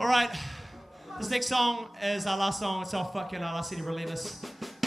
All right. This next song is our last song. It's off fucking our last city release.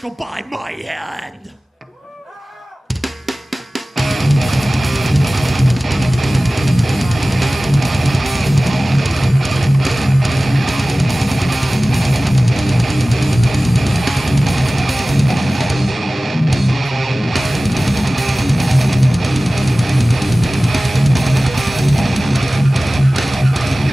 Go by my hand.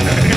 Hey.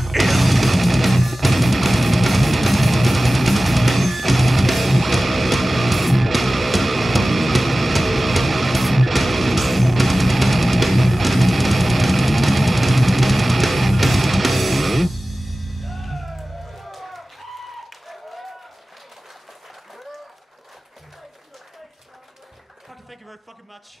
thank you very fucking much.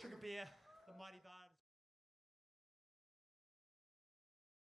Drink a beer. The mighty Vice.